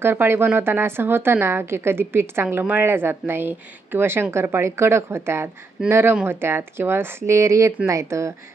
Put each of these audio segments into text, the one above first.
शंकरपाळी बनवताना असं होतं ना की कधी पीठ चांगलं मळलं जात नाही किंवा शंकरपाळी कडक होतात नरम होतात किंवा स्लेअर येत नाहीत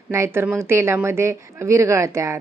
नाहीतर मग तेलामध्ये विरघळतात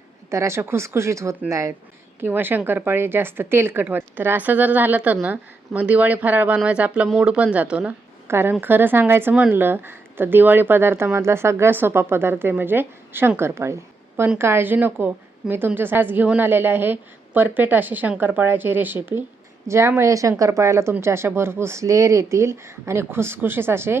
तर अशा खुसखुशीत होत नाहीत. किंवा शंकरपाळी जास्त तेलकट होत तर असं जर झालं तर ना मग दिवाळी फराळ बनवायचा आपला मूड पण जातो ना. कारण खरं सांगायचं म्हणलं तर दिवाळी पदार्थामधला सगळ्यात सोपा पदार्थ आहे म्हणजे शंकरपाळी. पण काळजी नको मी तुमच्या सास घेऊन आलेले आहे. परफेक्ट अशी शंकरपाळ्याची रेसिपी ज्यामुळे शंकरपाळ्याला तुमच्या अशा भरपूर स्लेअर येतील आणि खुसखुशीस असे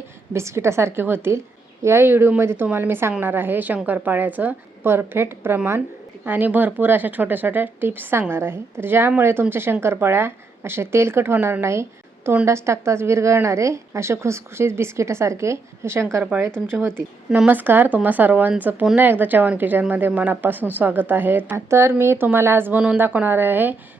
बिस्किटासारखे होतील. या व्हिडिओमध्ये तुम्हाला मी सांगणार आहे शंकरपाळ्याचं परफेक्ट प्रमाण आणि भरपूर अशा छोट्या छोट्या टिप्स सांगणार आहे. तर ज्यामुळे तुमच्या शंकरपाळ्या असे तेलकट होणार नाही तोंडास टाकताच विरघळणारे असे खुसखुशीत बिस्किटासारखे हे शंकरपाळे तुमचे होतील. नमस्कार तुम्हा सर्वांचं पुन्हा एकदा चव्हाण किचनमध्ये मनापासून स्वागत आहे. तर मी तुम्हाला आज बनवून दाखवणार आहे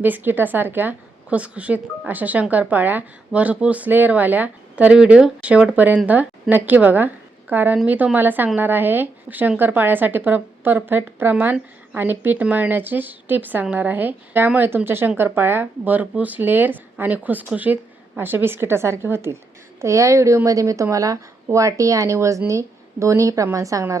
बिस्किटासारख्या खुसखुशीत अशा शंकरपाळ्या भरपूर स्लेअरवाल्या. तर व्हिडिओ शेवटपर्यंत नक्की बघा. कारण मी तुम्हाला सांगणार आहे शंकरपाळ्यासाठी प्र परफेक्ट प्रमाण आणि पीठ मळण्याची टिप्स सांगणार आहे. त्यामुळे तुमच्या शंकरपाळ्या भरपूर स्लेअर आणि खुसखुशीत असे बिस्किटासारखे होतील. तर या व्हिडिओमध्ये मी तुम्हाला वाटी आणि वजनी दोन्ही प्रमाण सांगणार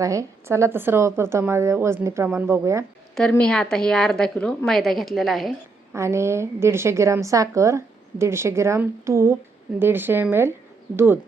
आहे. चला तर सर्वप्रथम माझं वजनी प्रमाण बघूया. तर मी आता हे अर्धा किलो मैदा घेतलेला आहे. आणि दीडशे ग्राम साखर दीडशे ग्राम तूप दीडशे एम एल दूध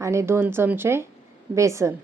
आणि दोन चमचे बेसन.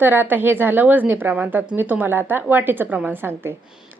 तर आता हे झालं वजनी प्रमाण. तर मी तुम्हाला आता वाटीचं प्रमाण सांगते.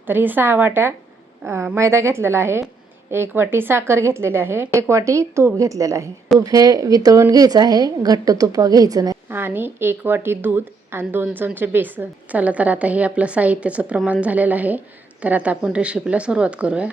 तर ही सहा वाट्या मैदा घेतलेला आहे. एक वाटी साखर घेतलेली आहे एक वाटी तूप घेतलेलं आहे. तूप हे वितळून घ्यायचं आहे घट्ट तूप घ्यायचं नाही. आणि एक वाटी दूध आणि दोन चमचे बेसन. चला तर आता हे आपलं साहित्याचं प्रमाण झालेलं आहे. तर आता आपण रेसिपीला सुरुवात करूया.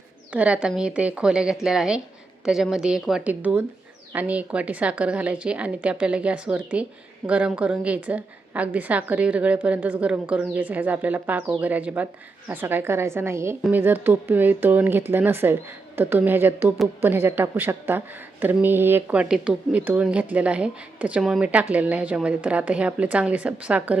तर आता मी इथे खोल्या घेतलेल्या आहे. त्याच्यामध्ये एक वाटी दूध आणि एक वाटी साखर घालायची आणि ते आपल्याला गॅसवरती गरम करून घ्यायचं. अगदी साखर विरगळेपर्यंतच गरम करून घ्यायचं. ह्याचा आपल्याला पाक वगैरे अजिबात असं काय करायचं नाही आहे मी जर तूप तळून घेतलं नसेल तर तुम्ही ह्याच्यात तूप तूप पण ह्याच्यात टाकू शकता. तर मी ही एक वाटी तूप वितळून घेतलेलं आहे. त्याच्यामुळे मी टाकलेलं नाही ह्याच्यामध्ये. तर आता हे आपले चांगली साखर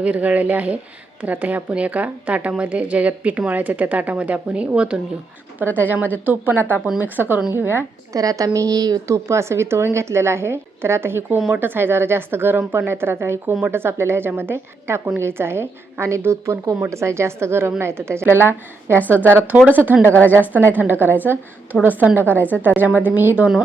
विरघळलेले आहे. तर आता हे आपण एका ताटामध्ये ज्याच्यात पीठ मळायचं त्या ताटामध्ये आपण ही ओतून घेऊ. परत ह्याच्यामध्ये तूप पण आता आपण मिक्स करून घेऊया. तर आता मी ही तूप असं वितळून घेतलेलं आहे. तर आता ही कोमटच आहे. जरा जास्त गरम पण नाही तर करायचं आहे. कोमटच आपल्याला ह्याच्यामध्ये टाकून घ्यायचं आहे. आणि दूध पण कोमटच आहे. जास्त गरम नाही तर त्याच्या आपल्याला हे असं जरा थोडंसं थंड करायचं जास्त नाही थंड करायचं. थोडंसं थंड करायचं. त्याच्यामध्ये मी दोन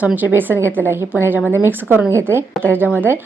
चमचे बेसन घेतलेलं आहे. हे पण ह्याच्यामध्ये मिक्स करून घेते. आता ह्याच्यामध्ये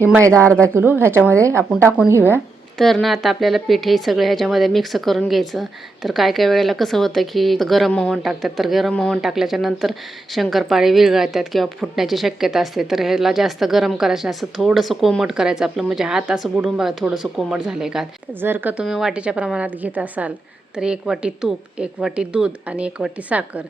ही मैदा अर्धा किलो ह्याच्यामध्ये आपण टाकून घेऊया. तर ना आता आपल्याला पीठ हे सगळं ह्याच्यामध्ये मिक्स करून घ्यायचं. तर काय काय वेळेला कसं होतं की गरम मोहन टाकतात. तर गरम मोहन टाकल्याच्या नंतर शंकरपाळी विरघळतात किंवा फुटण्याची शक्यता असते. तर ह्याला जास्त गरम करायचं नाही. असं थोडंसं कोमट करायचं आपलं. म्हणजे हात असं बुडून बघा थोडंसं कोमट झालंय का. जर का तुम्ही वाटीच्या प्रमाणात घेत असाल तर एक वाटी तूप एक वाटी दूध आणि एक वाटी साखर.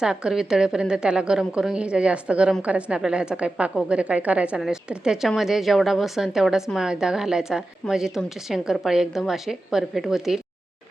साखर वितळेपर्यंत त्याला गरम करून घ्यायचं. जास्त गरम करायचं नाही. आपल्याला ह्याचा काही पाक वगैरे काही करायचा नाही. तर त्याच्यामध्ये जेवढा बसन तेवढाच मैदा घालायचा. म्हणजे तुमचे शंकर शंकरपाळी एकदम असे परफेक्ट होतील.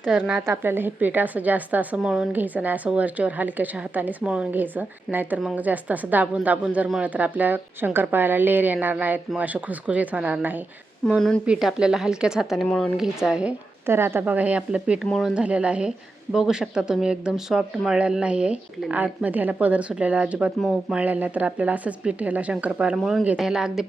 तर ना आता आपल्याला हे पीठ असं जास्त असं मळून घ्यायचं नाही असं वरच्यावर हलक्याच्या हातानेच मळून घ्यायचं. नाहीतर मग जास्त असं दाबून दाबून जर मळलं तर आपल्या शंकरपाळ्याला लेर येणार नाहीत मग असं खुसखुशीत होणार नाही. म्हणून पीठ आपल्याला हलक्याच हाताने मळून घ्यायचं आहे. तर आता बघा हे आपलं पीठ मळून झालेलं आहे. बघू शकता तुम्ही एकदम सॉफ्ट मळलेला नाही आहे आतमध्ये ह्याला पदर सुटलेला अजिबात मऊ मळलेला नाही तर आपल्याला असंच पीठ ह्याला शंकरपाळ्याला मळून घेत. ह्याला अगदी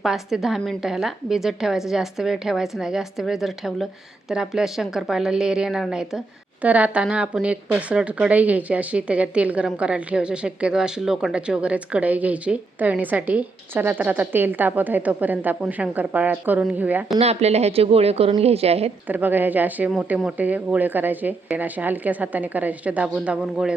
पाच ते दहा मिनटं ह्याला भिजत ठेवायचं जास्त वेळ ठेवायचं नाही. जास्त वेळ जर ठेवलं तर आपल्या शंकरपाळ्याला लेर येणार नाहीत. तर आता ना आपण एक पसरट कढई घ्यायची अशी त्याच्यात तेल गरम करायला ठेवायचं शक्यतो अशी लोखंडाची वगैरेच कढई घ्यायची तळणीसाठी. चला तर आता तेल तापत आहे तोपर्यंत आपण शंकरपाळ्यात करून घेऊया. पुन्हा आपल्याला ह्याचे गोळे करून घ्यायचे आहेत. तर बघा ह्याचे असे मोठे मोठे गोळे करायचे. असे हलक्याच हाताने करायचे दाबून दाबून गोळे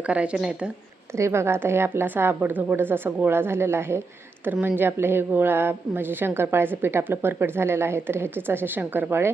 करायचे नाहीत. तर हे बघा आता हे आपला असा आबडधोबडच असा गोळा झालेला आहे. तर म्हणजे आपलं हे गोळा म्हणजे शंकरपाळ्याचं पीठ आपलं परफेक्ट झालेलं आहे. तर ह्याचेच असे शंकरपाळे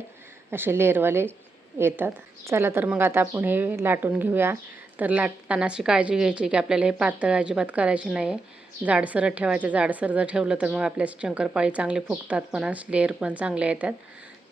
असे लेअरवाले येतात. चला तर मग आता आपण हे लाटून घेऊया. तर लाटताना अशी काळजी घ्यायची की आपल्याला हे पातळ अजिबात करायची नाही. जाडसरच ठेवायचं. जाडसर जर ठेवलं तर मग आपल्या शंकरपाळी चांगले फुगतात पण लेअर पण चांगले येतात.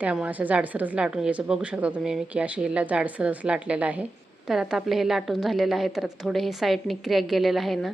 त्यामुळे असं जाडसरच लाटून घ्यायचं. बघू शकता तुम्ही मी की अशी हिला जाडसरच लाटलेलं आहे. तर आता आपलं हे लाटून झालेलं आहे. तर आता थोडं हे साईडने क्रॅक गेलेलं आहे ना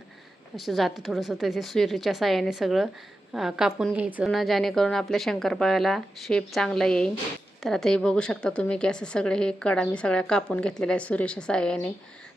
असं जातं थोडंसं. त्याचे सुरीच्या साह्याने सगळं कापून घ्यायचं. ना जेणेकरून आपल्या शंकरपाळ्याला शेप चांगला येईल. तर आता हे बघू शकता तुम्ही की असं सगळे हे कडा मी सगळ्या कापून घेतलेल्या आहे सुरेच्या साह्याने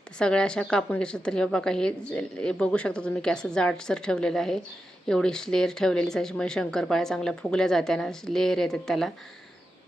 तर सगळ्या अशा कापून घ्यायच्या तर हे बघा हे बघू शकता तुम्ही की असं जाडसर ठेवलेलं आहे. एवढी लेअर ठेवलेली त्याच्यामुळे शंकरपाळ्या चांगल्या फुगल्या जात्या ना लेअर येतात त्याला.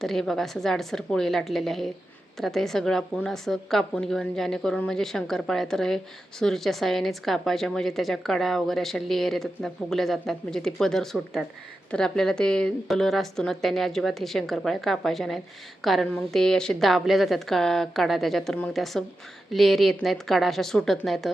तर हे बघा असं जाडसर पोळी लाटलेले आहे. तर आता हे सगळं आपण असं कापून घेऊन जेणेकरून म्हणजे शंकरपाळ्या तर हे सुरीच्या साह्यानेच कापायच्या म्हणजे त्याच्या कडा वगैरे अशा लेअर येतात ना फुगल्या जात नाहीत म्हणजे ते पदर सुटतात. तर आपल्याला ते कलर असतो ना त्याने अजिबात हे शंकरपाळ्या कापायच्या नाहीत. कारण मग ते असे दाबल्या जातात का कडा त्याच्यात तर मग ते असं लेअर येत नाहीत कडा अशा सुटत नाहीत.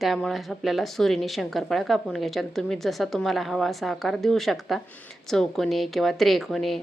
त्यामुळे आपल्याला सुरीने शंकरपाळ्या कापून घ्यायच्या. आणि तुम्ही जसा तुम्हाला हवा असा आकार देऊ शकता चौकोने किंवा त्रेकोने.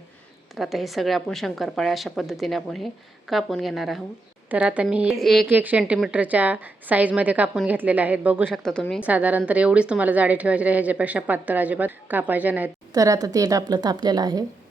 तर आता हे सगळे आपण शंकरपाळे अशा पद्धतीने आपण हे कापून घेणार आहोत. तर आता मी एक एक सेंटीमीटरच्या साईजमध्ये कापून घेतलेले आहेत. बघू शकता तुम्ही. साधारण तर एवढीच तुम्हाला जाडी ठेवायची ह्याच्यापेक्षा पातळ अजिबात कापायच्या नाहीत. तर आता तेल आपलं तापलेलं आहे.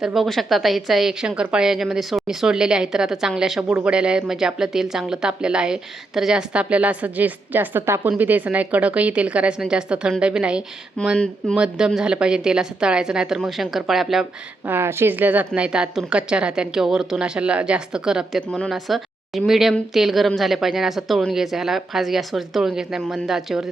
तर बघू शकता आता हिचा एक शंकरपाळे याच्यामध्ये सोड मी सोडलेले आहे. तर आता चांगल्या अशा बुडबुड्याला आहेत म्हणजे आपलं तेल चांगलं तापलेलं आहे. तर जास्त आपल्याला असं जे जास्त तापून बी द्यायचं नाही कडकही तेल करायचं नाही जास्त थंड बी नाही. मन मध्यम झालं पाहिजे तेल असं तळायचं नाही तर मग शंकरपाळ्या आपल्या शिजल्या जात नाहीत आतून कच्च्या राहत्यान किंवा वरतून अशा जास्त करपतात म्हणून असं म्हणजे मीडियम तेल गरम झाले पाहिजे आणि असं तळून घ्यायचं ह्याला फास्ट गॅसवरती तळून घ्यायचं नाही मंद आचेवरती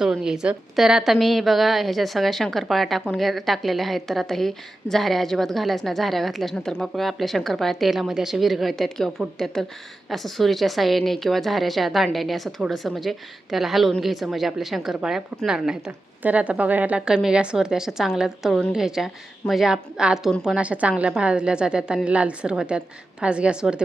तळून घ्यायचं. तर आता मी बघा ह्याच्या सगळ्या शंकरपाळ्या टाकून घ्या टाकलेल्या आहेत. तर आता ही झाऱ्या अजिबात घालायच नाही. झाऱ्या घातल्याच नंतर मग बघा आपल्या शंकरपाळ्या तेलामध्ये असे विरघळतात किंवा फुटतात. तर असं सुरीच्या साह्याने किंवा झाऱ्याच्या दांड्याने असं थोडंसं म्हणजे त्याला हलवून घ्यायचं म्हणजे आपल्या शंकरपाळ्या फुटणार नाहीत. तर आता बघा ह्याला कमी गॅसवरती अशा चांगल्या तळून घ्यायच्या. म्हणजे आप आतून पण अशा चांगल्या भाजल्या जातात आणि लालसर होत्यात फास्ट गॅसवरती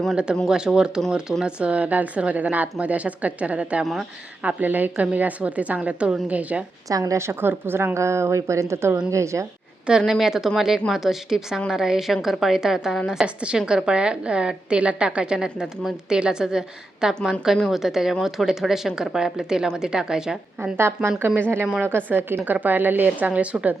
म्हणलं तर मग अशा वरतून वरतूनच लालसर होत्यात आणि आतमध्ये अशाच कच्च्या राहतात. त्यामुळं आपल्याला हे कमी गॅसवरती चांगल्या तळून घ्यायच्या. चांगल्या अशा खरपूस रंग होईपर्यंत तळून घ्यायच्या. तर ना मी आता तुम्हाला एक महत्त्वाची टिप सांगणार आहे. शंकरपाळी तळताना ना जास्त शंकरपाळ्या तेलात टाकायच्या नाहीत ना. मग तेलाचं ज- तापमान कमी होतं. त्याच्यामुळे थोड्या थोड्या शंकरपाळ्या आपल्या तेलामध्ये टाकायच्या. आणि तापमान कमी झाल्यामुळं कसं की शंकरपाळ्याला लेअर चांगले सुटत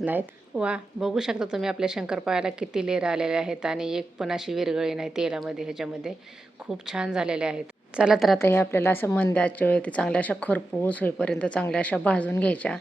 नाहीत. वा बघू शकता तुम्ही आपल्या शंकरपाळ्याला किती लेअर आलेले आहेत आणि एक पण अशी विरगळी नाही तेलामध्ये ह्याच्यामध्ये. खूप छान झालेले आहेत. चला तर आता हे आपल्याला असं मंद्याचे ते चांगल्या अशा खरपूस होईपर्यंत चांगल्या अशा भाजून घ्यायच्या.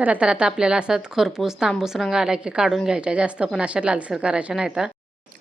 चला तर आता आपल्याला असा खरपूस तांबूस रंग आला की काढून घ्यायच्या. जास्त पण अशा लालसर करायच्या नाहीत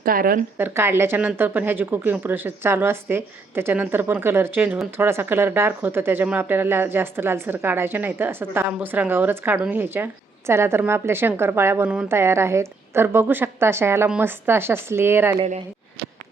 कारण तर काढल्याच्या नंतर पण ह्याची कुकिंग प्रोसेस चालू असते. त्याच्यानंतर पण कलर चेंज होऊन थोडासा कलर डार्क होतो. त्याच्यामुळे आपल्याला ला जास्त लालसर काढायचे नाही तर असं तांबूस रंगावरच काढून घ्यायच्या. चला तर मग आपल्या शंकरपाळ्या बनवून तयार आहेत. तर बघू शकता अशा ह्याला मस्त अशा स्लेअर आलेल्या आहेत.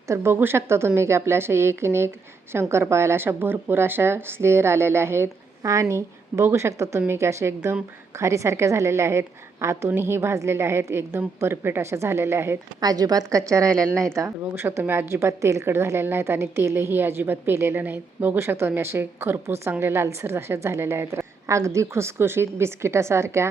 तर बघू शकता तुम्ही की आपल्या अशा एकीन एक शंकरपाळ्याला अशा भरपूर अशा स्लेअर आलेल्या आहेत. आणि बघू शकता तुम्ही की अशा एकदम खारीसारख्या झालेल्या आहेत. आतूनही भाजलेल्या आहेत. एकदम परफेक्ट अशा झालेल्या आहेत. अजिबात कच्च्या राहिलेल्या नाहीत बघू शकतो मी अजिबात तेलकट झालेले नाहीत आणि तेलही अजिबात पेलेलं नाहीत. बघू शकतो तुम्ही असे खरपूस चांगले लालसर अशाच झालेले आहेत. अगदी खुसखुशीत बिस्किटासारख्या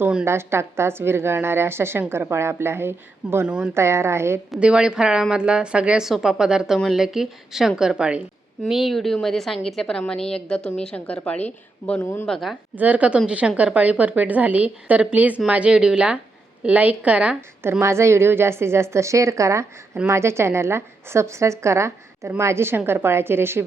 तोंडास टाकताच विरघळणाऱ्या अशा शंकरपाळ्या आपल्या आहे बनवून तयार आहेत. दिवाळी फराळामधला सगळ्यात सोपा पदार्थ म्हणलं की शंकरपाळी. मी व्हिडिओमध्ये सांगितल्याप्रमाणे एकदा तुम्ही शंकरपाळी बनवून बघा. जर का तुमची शंकरपाळी परफेक्ट झाली तर प्लीज माझ्या व्हिडिओला लाईक करा. तर माझा व्हिडिओ जास्तीत जास्त शेअर करा आणि माझ्या चॅनलला सबस्क्राईब करा. तर माझी शंकरपाळ्याची रेसिपी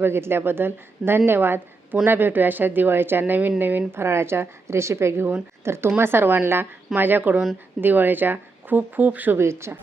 बघितल्याबद्दल धन्यवाद. पुन्हा भेटूया अशा दिवाळीच्या नवीन नवीन फराळाच्या रेसिपी घेऊन. तर तुम्हा सर्वांना माझ्याकडून दिवाळीच्या खूप खूप शुभेच्छा.